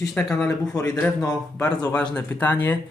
Dziś na kanale Bufor i Drewno bardzo ważne pytanie.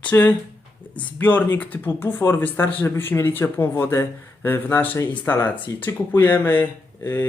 Czy zbiornik typu bufor wystarczy, żebyśmy mieli ciepłą wodę e, w naszej instalacji? Czy kupujemy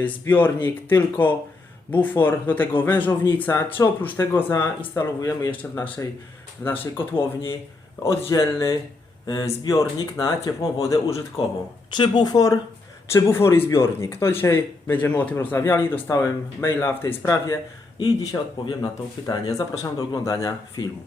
e, zbiornik tylko bufor, do tego wężownica, czy oprócz tego zainstalowujemy jeszcze w naszej, w naszej kotłowni oddzielny e, zbiornik na ciepłą wodę użytkową? Czy bufor, czy bufor i zbiornik? To dzisiaj będziemy o tym rozmawiali. Dostałem maila w tej sprawie i dzisiaj odpowiem na to pytanie. Zapraszam do oglądania filmu.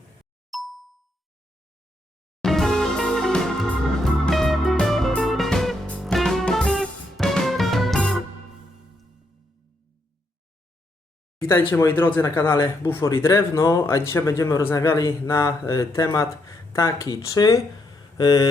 Witajcie moi drodzy na kanale Bufor i Drewno, a dzisiaj będziemy rozmawiali na e, temat taki, czy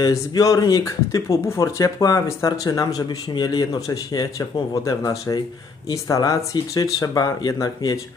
e, zbiornik typu bufor ciepła wystarczy nam, żebyśmy mieli jednocześnie ciepłą wodę w naszej instalacji, czy trzeba jednak mieć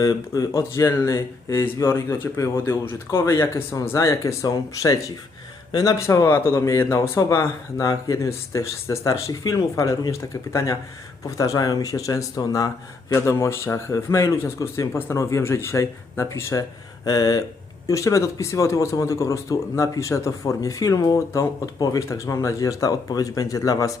oddzielny e, zbiornik do ciepłej wody użytkowej, jakie są za, jakie są przeciw. E, Napisała to do mnie jedna osoba na jednym z tych ze starszych filmów, ale również takie pytania powtarzają mi się często na wiadomościach w mailu. W związku z tym postanowiłem, że dzisiaj napiszę. E, już nie będę odpisywał tym osobom, tylko po prostu napiszę to w formie filmu, tą odpowiedź. Także mam nadzieję, że ta odpowiedź będzie dla Was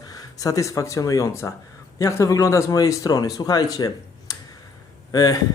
satysfakcjonująca. Jak to wygląda z mojej strony? Słuchajcie, E,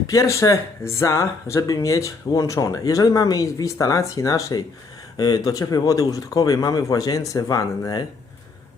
Pierwsze za, żeby mieć łączone. Jeżeli mamy w instalacji naszej e, do ciepłej wody użytkowej mamy w łazience wannę,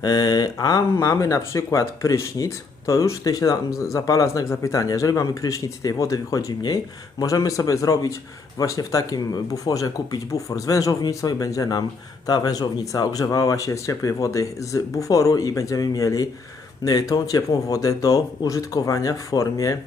e, a mamy na przykład prysznic, to już tutaj się zapala znak zapytania. Jeżeli mamy prysznic i tej wody wychodzi mniej, możemy sobie zrobić właśnie w takim buforze, kupić bufor z wężownicą i będzie nam ta wężownica ogrzewała się z ciepłej wody z buforu i będziemy mieli e, tą ciepłą wodę do użytkowania w formie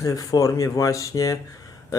w formie właśnie e,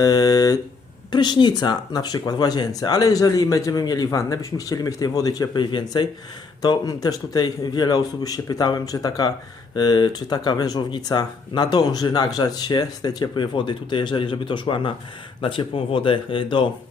prysznica na przykład w łazience, ale jeżeli będziemy mieli wannę, byśmy chcieli mieć tej wody ciepłej więcej, to mm, też tutaj wiele osób już się pytałem, czy taka, e, czy taka wężownica nadąży nagrzać się z tej ciepłej wody tutaj, jeżeli żeby to szła na, na ciepłą wodę do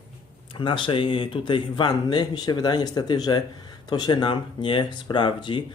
naszej tutaj wanny. Mi się wydaje niestety, że to się nam nie sprawdzi.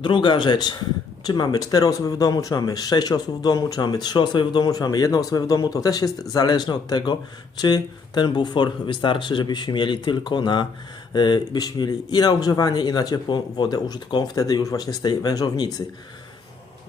Druga rzecz, czy mamy 4 osoby w domu, czy mamy 6 osób w domu, czy mamy 3 osoby w domu, czy mamy 1 osobę w domu, to też jest zależne od tego, czy ten bufor wystarczy, żebyśmy mieli tylko na, y, byśmy mieli i na ogrzewanie, i na ciepłą wodę użytkową, wtedy już właśnie z tej wężownicy.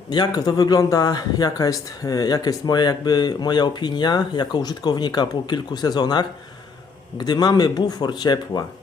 Jak to wygląda, jaka jest, e, jaka jest moja, jakby, moja opinia jako użytkownika po kilku sezonach? Gdy mamy bufor ciepła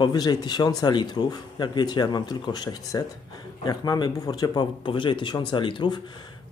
powyżej 1000 litrów, jak wiecie, ja mam tylko 600. Jak mamy bufor ciepła powyżej 1000 litrów,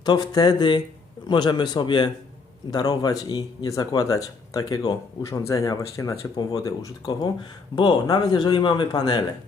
to wtedy możemy sobie darować i nie zakładać takiego urządzenia właśnie na ciepłą wodę użytkową, bo nawet jeżeli mamy panele,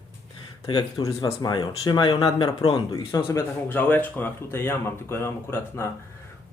tak jak niektórzy z Was mają, czy mają nadmiar prądu i chcą sobie taką grzałeczką, jak tutaj ja mam, tylko ja mam akurat na,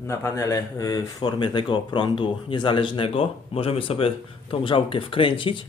na panele y, w formie tego prądu niezależnego, możemy sobie tą grzałkę wkręcić,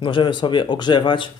możemy sobie ogrzewać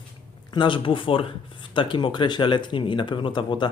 nasz bufor w takim okresie letnim i na pewno ta woda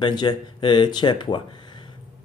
będzie y, ciepła.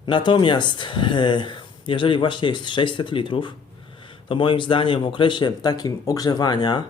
Natomiast y, jeżeli właśnie jest 600 litrów, to moim zdaniem w okresie takim ogrzewania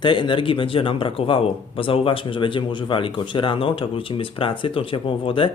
tej energii będzie nam brakowało, bo zauważmy, że będziemy używali go czy rano, czy wrócimy z pracy, tą ciepłą wodę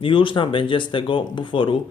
i już nam będzie z tego buforu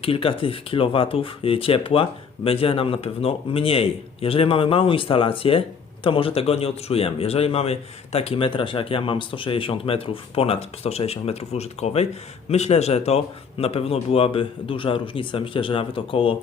kilka tych kilowatów y, ciepła, będzie nam na pewno mniej. Jeżeli mamy małą instalację, to może tego nie odczujemy. Jeżeli mamy taki metraż jak ja mam 160 metrów, ponad 160 metrów użytkowej, myślę, że to na pewno byłaby duża różnica. Myślę, że nawet około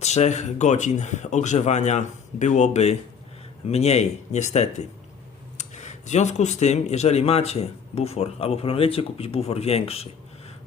3 godzin ogrzewania byłoby mniej, niestety. W związku z tym, jeżeli macie bufor, albo planujecie kupić bufor większy,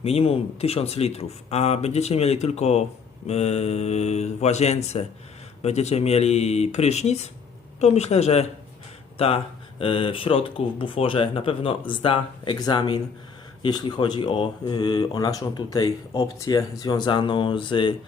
minimum 1000 litrów, a będziecie mieli tylko yy, w łazience, będziecie mieli prysznic, to myślę, że ta yy, w środku w buforze na pewno zda egzamin, jeśli chodzi o, yy, o naszą tutaj opcję związaną z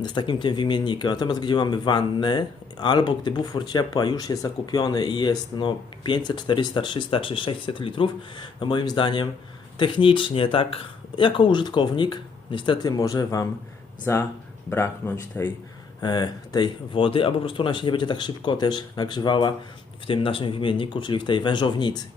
z takim tym wymiennikiem. Natomiast gdzie mamy wannę, albo gdy bufor ciepła już jest zakupiony i jest no 500, 400, 300 czy 600 litrów, to moim zdaniem technicznie, tak, jako użytkownik, niestety może Wam zabraknąć tej, e, tej wody, a po prostu ona się nie będzie tak szybko też nagrzewała w tym naszym wymienniku, czyli w tej wężownicy.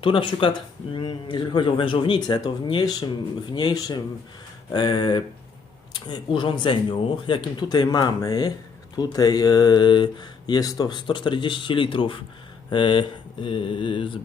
Tu na przykład, mm, jeżeli chodzi o wężownicę, to w mniejszym, w mniejszym e, urządzeniu, jakim tutaj mamy, tutaj e, jest to 140 litrów e, e,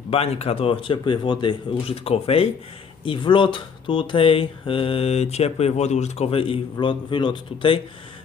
bańka do ciepłej wody użytkowej i wlot tutaj e, ciepłej wody użytkowej i wlot, wylot tutaj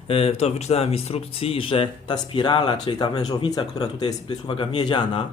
e, to wyczytałem w instrukcji, że ta spirala, czyli ta wężownica, która tutaj jest, to jest uwaga miedziana,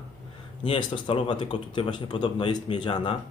nie jest to stalowa, tylko tutaj właśnie podobno jest miedziana,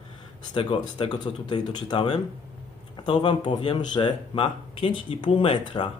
z tego, z tego co tutaj doczytałem, to Wam powiem, że ma 5,5 metra.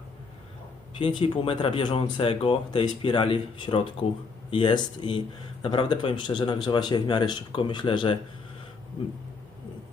5,5 metra bieżącego tej spirali w środku jest i naprawdę powiem szczerze, nagrzewa się w miarę szybko. Myślę, że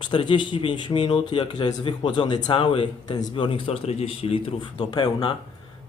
45 minut, jak jest wychłodzony cały ten zbiornik 140 litrów do pełna,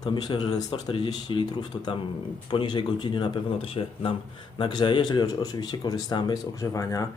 to myślę, że 140 litrów to tam poniżej godziny na pewno to się nam nagrzeje, jeżeli oczy- oczywiście korzystamy z ogrzewania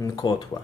mm, kotła.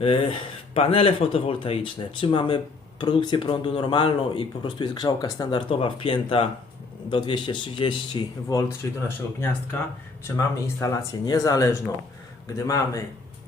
Y, Panele fotowoltaiczne. Czy mamy produkcję prądu normalną i po prostu jest grzałka standardowa wpięta do 230 V, czyli do naszego gniazdka, czy mamy instalację niezależną, gdy mamy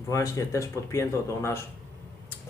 właśnie też podpiętą tą, nasz,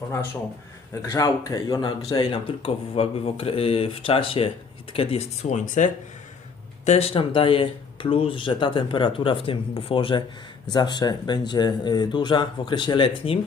tą naszą grzałkę i ona grzeje nam tylko w, jakby w, y, w czasie, kiedy jest słońce, też nam daje plus, że ta temperatura w tym buforze zawsze będzie y, duża w okresie letnim.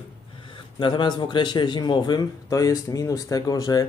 Natomiast w okresie zimowym to jest minus tego, że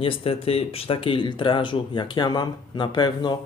niestety przy takiej litrażu jak ja mam, na pewno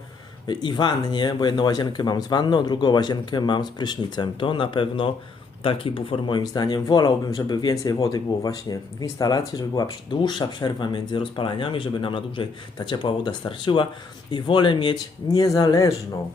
i wannie, bo jedną łazienkę mam z wanną, drugą łazienkę mam z prysznicem, to na pewno taki bufor moim zdaniem wolałbym, żeby więcej wody było właśnie w instalacji, żeby była dłuższa przerwa między rozpalaniami, żeby nam na dłużej ta ciepła woda starczyła i wolę mieć niezależną,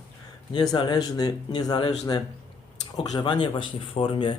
niezależny, niezależne ogrzewanie właśnie w formie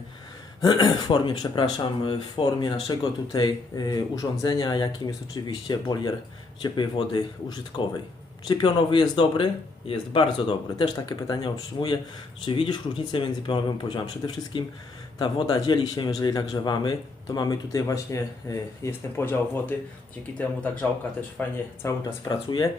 w formie, przepraszam, w formie naszego tutaj y, urządzenia, jakim jest oczywiście bolier ciepłej wody użytkowej. Czy pionowy jest dobry? Jest bardzo dobry. Też takie pytania otrzymuję. Czy widzisz różnicę między pionowym poziomem? Przede wszystkim ta woda dzieli się, jeżeli nagrzewamy, to mamy tutaj właśnie, y, jest ten podział wody, dzięki temu ta grzałka też fajnie cały czas pracuje.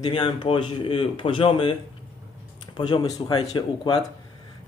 Gdy miałem y, poziomy, poziomy, słuchajcie, układ,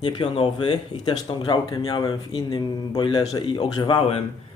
niepionowy i też tą grzałkę miałem w innym boilerze i ogrzewałem e,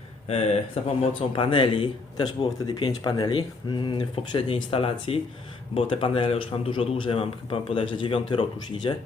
za pomocą paneli. Też było wtedy 5 paneli mm, w poprzedniej instalacji, bo te panele już mam dużo dłużej, mam chyba bodajże 9 rok już idzie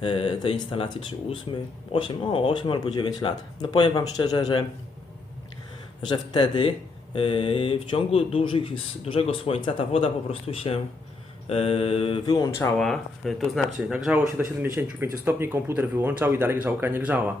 e, tej instalacji, czy 8, 8, o 8 albo 9 lat. No powiem Wam szczerze, że że wtedy yy, w ciągu dużych, dużego słońca ta woda po prostu się wyłączała, to znaczy nagrzało się do 75 stopni, komputer wyłączał i dalej grzałka nie grzała.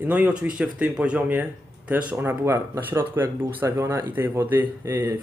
No i oczywiście w tym poziomie też ona była na środku jakby ustawiona i tej wody yy,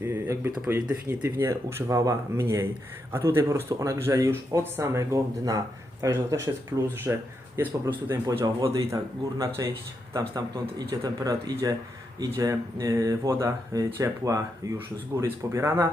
yy, jakby to powiedzieć definitywnie używała mniej. A tutaj po prostu ona grzeje już od samego dna. Także to też jest plus, że jest po prostu ten podział wody i ta górna część, tam stamtąd idzie temperatura, idzie, idzie yy, woda ciepła już z góry spobierana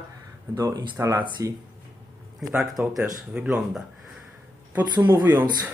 do instalacji. I tak to też wygląda. Podsumowując,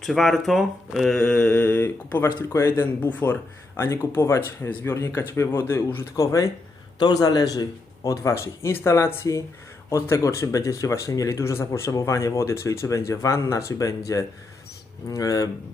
czy warto yy, kupować tylko jeden bufor, a nie kupować zbiornika ciepłej wody użytkowej? To zależy od Waszych instalacji, od tego, czy będziecie właśnie mieli duże zapotrzebowanie wody, czyli czy będzie wanna, czy będzie e,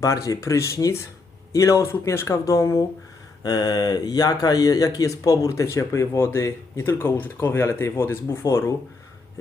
bardziej prysznic, ile osób mieszka w domu, e, jaka je, jaki jest pobór tej ciepłej wody, nie tylko użytkowej, ale tej wody z buforu,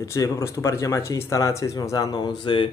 czy po prostu bardziej macie instalację związaną z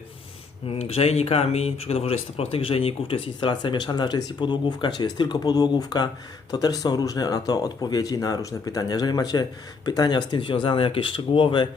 grzejnikami, przykładowo, że jest 100% grzejników, czy jest instalacja mieszana, czy jest podłogówka, czy jest tylko podłogówka, to też są różne na to odpowiedzi na różne pytania. Jeżeli macie pytania z tym związane, jakieś szczegółowe,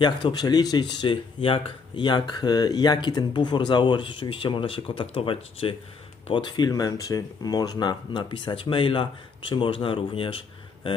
jak to przeliczyć, czy jak, jak, e, jaki ten bufor założyć, oczywiście można się kontaktować, czy pod filmem, czy można napisać maila, czy można również e,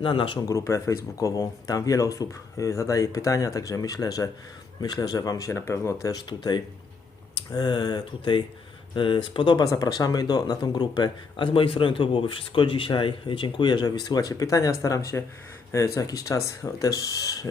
na naszą grupę facebookową. Tam wiele osób e, zadaje pytania, także myślę, że myślę, że Wam się na pewno też tutaj e, tutaj e, spodoba. Zapraszamy do, na tą grupę. A z mojej strony to byłoby wszystko dzisiaj. Dziękuję, że wysyłacie pytania. Staram się e, co jakiś czas też,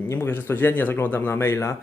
nie mówię, że codziennie zaglądam na maila,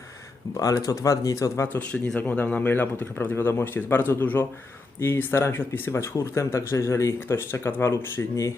ale co dwa dni, co dwa, co trzy dni zaglądam na maila, bo tych naprawdę wiadomości jest bardzo dużo i staram się odpisywać hurtem, także jeżeli ktoś czeka dwa lub trzy dni,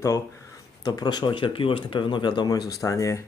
to, to proszę o cierpliwość, na pewno wiadomość zostanie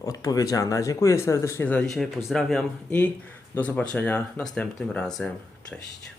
odpowiedziana. Dziękuję serdecznie za dzisiaj, pozdrawiam i do zobaczenia następnym razem. Cześć.